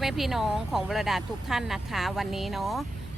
แม่พี่น้องของวรดาทุกท่านนะคะ วันนี้เนาะ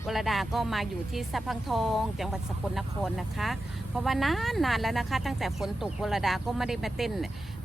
วรดาก็มาอยู่ที่สะพังทอง จังหวัดสกลนครนะคะ เพราะว่านานนานแล้วนะคะ ตั้งแต่ฝนตกวรดาก็ไม่ได้มาเต้น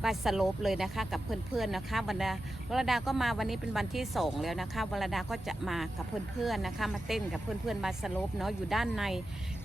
บัสโลปเลยนะคะ กับเพื่อนๆนะคะวรดาวรดาก็มาวันนี้เป็นวันที่สองแล้วนะคะวรดาก็จะมากับเพื่อนๆนะคะ มาเต้นกับเพื่อนๆบัสสโลปเนาะอยู่ด้านใน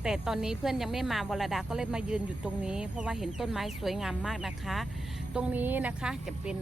แต่ตอนนี้เพื่อนยังไม่มาวรดาก็เลยมายืนอยู่ตรงนี้ เพราะว่าเห็นต้นไม้สวยงามมากนะคะ ตรงนี้นะคะจะเป็น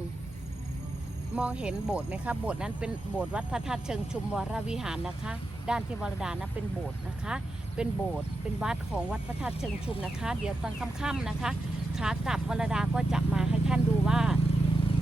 มองเห็นโบสถ์ไหมคะโบสถ์นั้นเป็นโบสถ์วัดพระธาตุเชิงชุมวรวิหารนะคะ ด้านที่วรดานะเป็นโบสถ์นะคะ เป็นโบสถ์เป็นวัดของวัดพระธาตุเชิงชุมนะคะ เดี๋ยวตอนค่ำๆนะคะขากลับวรดาก็จะมาให้ท่านดูว่า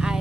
ไอ้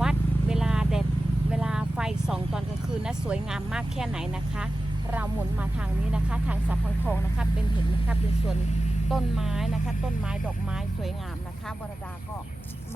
วัดเวลาแดดเวลาไฟส่องตอนกลางคืนนะสวยงามมากแค่ไหนนะคะ เราหมุนมาทางนี้นะคะ ทางสับพังทองนะคะเป็นเห็นนะคะเป็นส่วนต้นไม้นะคะ ต้นไม้ดอกไม้สวยงามนะคะวรดาก็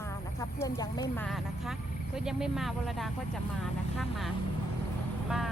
มานะคะ เพื่อนยังไม่มานะคะ เพื่อนยังไม่มาวรดาก็จะมานะคะมามา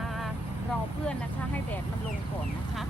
รอเพื่อนนะคะ ให้แดดมันลงก่อนนะคะ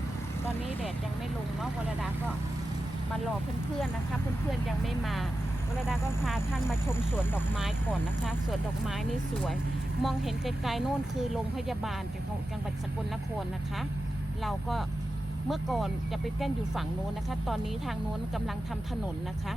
ตอนนี้แดดยังไม่ลงเนาะวรดาก็มารอเพื่อนๆนะคะ เพื่อนๆยังไม่มาวรดาก็พาท่านมาชมสวนดอกไม้ก่อนนะคะสวนดอกไม้นี่สวย มองเห็นไกลๆโน่นคือโรงพยาบาลของจังหวัดสกลนครนะคะ เราก็เมื่อก่อนจะไปเต้นอยู่ฝั่งโน้นนะคะ ตอนนี้ทางโน้นกำลังทำถนนนะคะ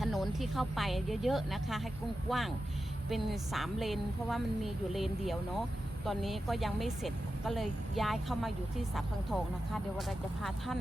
ถนนที่เข้าไปเยอะๆนะคะ ให้กว้างๆ เป็นสามเลน เพราะว่ามันมีอยู่เลนเดียวเนาะตอนนี้ก็ยังไม่เสร็จก็เลยย้ายเข้ามาอยู่ที่สับพังทองนะคะ เดี๋ยวเราจะพาท่าน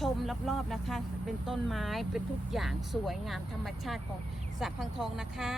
ชมรอบๆนะคะ เป็นต้นไม้เป็นทุกอย่างสวยงามธรรมชาติของสับพังทองนะคะ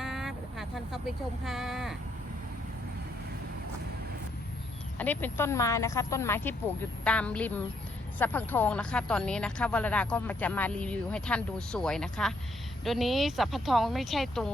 พาท่านเข้าไปชมค่ะ อันนี้เป็นต้นไม้นะคะ ต้นไม้ที่ปลูกอยู่ตามริม สะพังทองนะคะ ตอนนี้นะคะวรดาก็มาจะมารีวิวให้ท่านดูสวยนะคะเดี๋ยวนี้สะพังทองไม่ใช่ตรง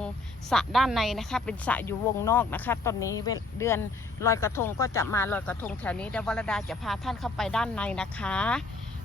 สระด้านในนะคะ เป็นสระอยู่วงนอกนะคะ ตอนนี้เดือนลอยกระทงก็จะมาลอยกระทงแถวนี้เดี๋ยววรดาจะพาท่านเข้าไปด้านในนะคะ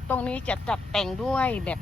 ตรงนี้จะจัดแต่งด้วยแบบ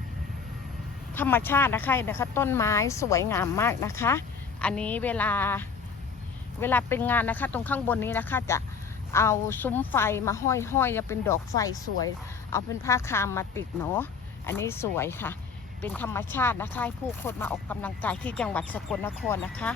ธรรมชาตินะคะนะคะ ต้นไม้สวยงามมากนะคะ อันนี้เวลาเวลาเป็นงานนะคะ ตรงข้างบนนี้นะคะจะ เอาซุ้มไฟมาห้อยห้อยจะเป็นดอกไฟสวย เอาเป็นผ้าคามมาติดเนาะอันนี้สวยค่ะ เป็นธรรมชาตินะคะให้ผู้คนมาออกกำลังกายที่จังหวัดสกลนครนะคะ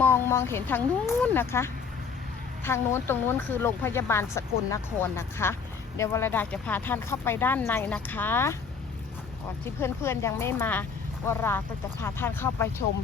มองมองเห็นทางนู้นนะคะ ทางนู้นตรงนู้นคือโรงพยาบาลสกลนครนะคะ เดี๋ยววรดาจะพาท่านเข้าไปด้านในนะคะ ก่อนที่เพื่อนๆยังไม่มาวราก็จะพาท่านเข้าไปชม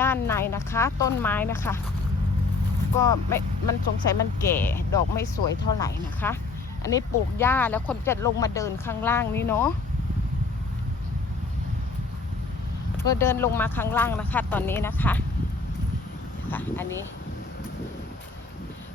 ด้านในนะคะ ต้นไม้นะคะ ก็ไม่มันสงสัยมันแก่ดอกไม่สวยเท่าไหร่นะคะ อันนี้ปลูกหญ้าแล้วคนจะลงมาเดินข้างล่างนี้เนาะเราเดินลงมาข้างล่างนะคะ ตอนนี้นะคะค่ะ อันนี้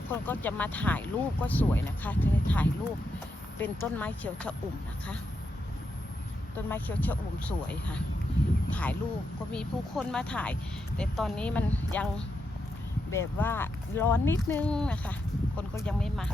คนก็จะมาถ่ายรูปก็สวยนะคะจะได้ถ่ายรูปเป็นต้นไม้เขียวชะอุ่มนะคะ ต้นไม้เขียวชะอุ่มสวยค่ะ ถ่ายรูปก็มีผู้คนมาถ่าย แต่ตอนนี้มันยังแบบว่า ร้อนนิดนึงนะคะ คนก็ยังไม่มา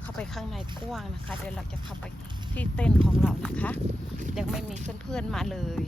เข้าไปข้างในกว้างนะคะ เดี๋ยวเราจะเข้าไปที่เต้นของเรานะคะ ยังไม่มีเพื่อนๆมาเลย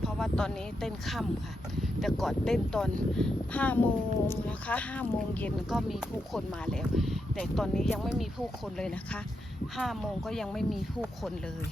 เพราะว่าตอนนี้เต้นค่ำค่ะ แต่ก่อนเต้นตอน5โมงนะคะ5โมงเย็นก็มีผู้คนมาแล้ว แต่ตอนนี้ยังไม่มีผู้คนเลยนะคะ5โมงก็ยังไม่มีผู้คนเลย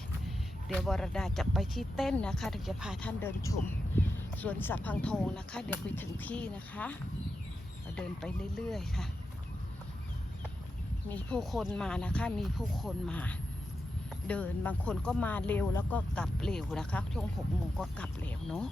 เดี๋ยววรดาจะไปที่เต้นนะคะเดี๋ยวจะพาท่านเดินชมสวนสับพังทองนะคะ เดี๋ยวไปถึงที่นะคะ เดินไปเรื่อยๆค่ะ มีผู้คนมานะคะ มีผู้คนมา เดินบางคนก็มาเร็วแล้วก็กลับเร็วนะคะช่วงหกโมงก็กลับเร็วเนาะ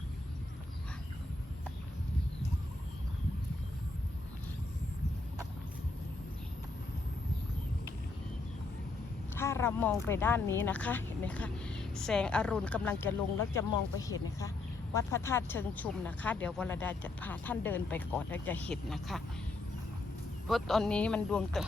ถ้าเรามองไปด้านนี้นะคะ เห็นไหมคะ แสงอรุณกำลังจะลงแล้วจะมองไปเห็นนะคะ วัดพระธาตุเชิงชุมนะคะ เดี๋ยววรดาจะพาท่านเดินไปก่อนแล้วจะเห็นนะคะเพราะตอนนี้มันดวงตะ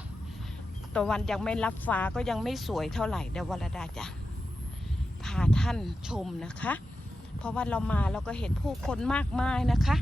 ตะวันยังไม่รับฟ้าก็ยังไม่สวยเท่าไหร่เดี๋ยววรดาจะพาท่านชมนะคะ เพราะว่าเรามาเราก็เห็นผู้คนมากมายนะคะ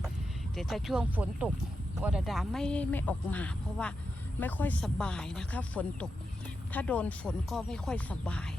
เดี๋ยวถ้าช่วงฝนตกวรดาไม่ไม่ออกมา เพราะว่าไม่ค่อยสบายนะคะ ฝนตก ถ้าโดนฝนก็ไม่ค่อยสบาย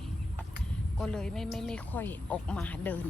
ก็เลยไม่ไม่ไม่ค่อยออกมาเดิน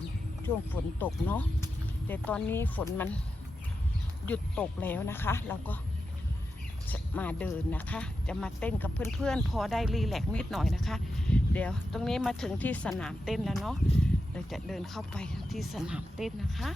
ช่วงฝนตกเนาะแต่ตอนนี้ฝนมันหยุดตกแล้วนะคะ เราก็มาเดินนะคะ จะมาเต้นกับเพื่อนๆ พอได้รีแลกนิดหน่อยนะคะ เดี๋ยวตรงนี้มาถึงที่สนามเต้นแล้วเนาะเราจะเดินเข้าไปที่สนามเต้นนะคะ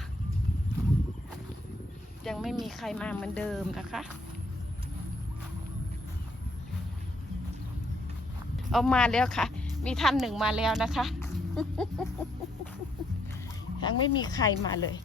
ยังไม่มีใครมาเหมือนเดิมนะคะเอามาแล้วค่ะ มีท่านหนึ่งมาแล้วนะคะ ยังไม่มีใครมาเลย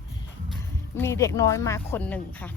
มีเด็กน้อยมาคนหนึ่งค่ะ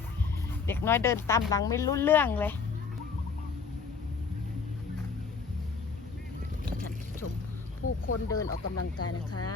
เด็กน้อยเดินตามหลังไม่รู้เรื่องเลยชมผู้คนเดินออกกำลังกายนะคะ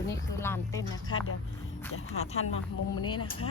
ตัวนี้คือลานเต้นนะคะ เดี๋ยวจะพาท่านมามุมนี้นะคะ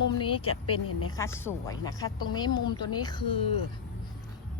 มุมนี้จะเป็นเห็นไหมคะสวยนะคะ ตรงนี้มุมตัวนี้คือ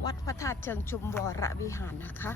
วัดพระธาตุเชิงชุมวรวิหารนะคะ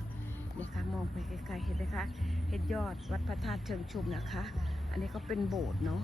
นี่ค่ะมองไปไกลๆเห็นไหมคะเห็นยอดวัดพระธาตุเชิงชุมนะคะ อันนี้ก็เป็นโบสถ์เนาะ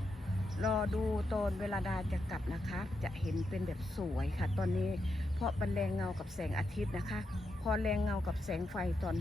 รอดูตอนเวลาดาจะกลับนะคะ จะเห็นเป็นแบบสวยค่ะ ตอนนี้เพราะมันแรงเงากับแสงอาทิตย์นะคะ พอแรงเงากับแสงไฟตอน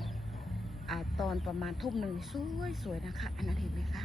ตอนประมาณทุ่มหนึ่งสวยสวยนะคะ อันนั้นเห็นไหมคะ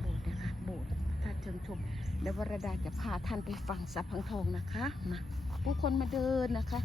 โบสถ์นะคะโบสถ์พระธาตุเชิงชุมเดี๋ยววรดาจะพาท่านไปฟังสับพังทองนะคะมาผู้คนมาเดินนะคะ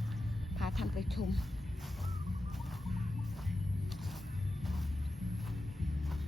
พาท่านไปชม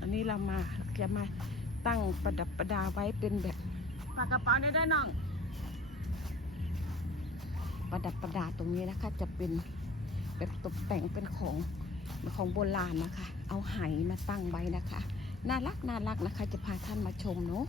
อันนี้เรามาจะมาตั้งประดับประดาไว้เป็นแบบฝากกระเป๋าเนี่ยได้น้องประดับประดาตรงนี้นะคะ จะเป็นแบบตกแต่งเป็นของ ของโบราณนะคะ เอาไหมาตั้งไว้นะคะ น่ารักน่ารักนะคะ จะพาท่านมาชมเนาะ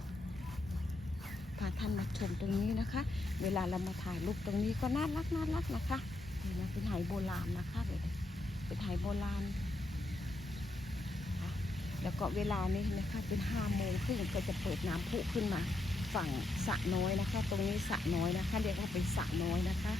พาท่านมาชมตรงนี้นะคะ เวลาเรามาถ่ายรูปตรงนี้ก็น่ารักน่ารักนะคะนี่นะเป็นไหโบราณนะคะเป็นไหโบราณแล้วก็เวลานี้นะคะเป็นห้าโมงครึ่งก็จะเปิดน้ำพุขึ้นมาฝั่งสระน้อยนะคะ ตรงนี้สระน้อยนะคะ เรียกว่าเป็นสระน้อยนะคะ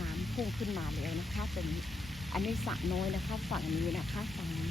น้ำพุ่งขึ้นมาแล้วนะคะตรงนี้ อันนี้สระน้อยนะคะ ฝั่งนี้นะคะฝั่งนี้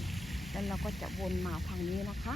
แล้วเราก็จะวนมาทางนี้นะคะ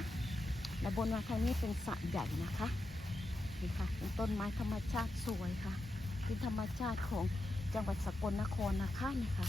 แล้ววนมาทางนี้เป็นสระใหญ่นะคะนี่ค่ะเป็นต้นไม้ธรรมชาติสวยค่ะ เป็นธรรมชาติของจังหวัดสกลนครนะคะนี่ค่ะ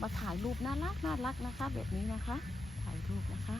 มาถ่ายรูปน่ารักน่ารักนะคะ แบบนี้นะคะ ถ่ายรูปนะคะ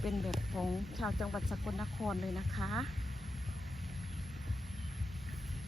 เป็นแบบของชาวจังหวัดสกลนครเลยนะคะ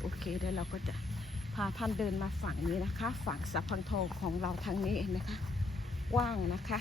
โอเคเดี๋ยวเราก็จะ พาท่านเดินมาฝั่งนี้นะคะ ฝั่งสัพพังทองของเราทางนี้เห็นไหมคะ กว้างนะคะ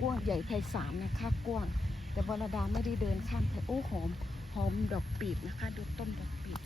กว้างใหญ่ไพศาลนะคะ กว้าง แต่วรดาไม่ได้เดินข้ามไปโอ้หอมหอมดอกปีบนะคะ ดูต้นดอกปีบ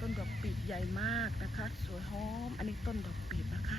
ต้นดอกปีบใหญ่มากนะคะ สวยหอม อันนี้ต้นดอกปีบนะคะ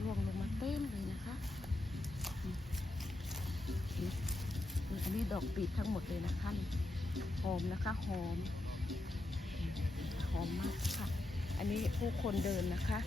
ร่วงลงมาเต็มเลยนะคะอันนี้ดอกปีบทั้งหมดเลยนะคะนี่หอมนะคะหอม หอมมากค่ะ อันนี้ผู้คนเดินนะคะ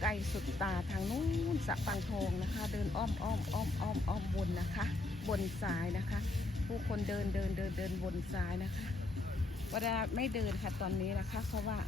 ไกลสุดตาทางนู้นสะปังทองนะคะ เดินอ้อมอ้อมอ้อมอ้อมอ้อมบนนะคะ บนซ้ายนะคะ ผู้คนเดินเดินเดินเดินบนซ้ายนะคะเวลาไม่เดินค่ะตอนนี้นะคะ เพราะว่า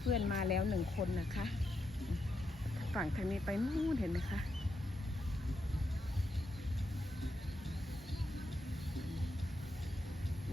เพื่อนมาแล้วหนึ่งคนนะคะ ฝั่งทางนี้ไปนู่นเห็นไหมคะ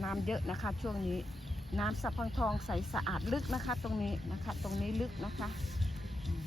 น้ำเยอะนะคะช่วงนี้ น้ำสะพังทองใสสะอาดลึกนะคะ ตรงนี้นะคะ ตรงนี้ลึกนะคะอืม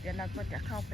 เดี๋ยวเราก็จะเข้าไป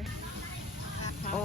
โอ้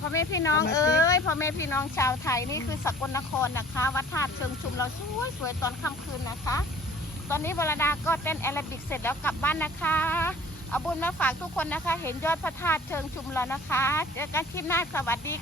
พ่อแม่พี่น้องเอ้ยพ่อแม่พี่น้องชาวไทยนี่คือสกลนครนะคะ วัดธาตุเชิงชุมเราสวยสวยตอนค่ำคืนนะคะ ตอนนี้วรดาก็เต้นแอโรบิกเสร็จแล้วกลับบ้านนะคะเอาบุญมาฝากทุกคนนะคะ เห็นยอดพระธาตุเชิงชุมแล้วนะคะเจอกันคลิปหน้าสวัสดี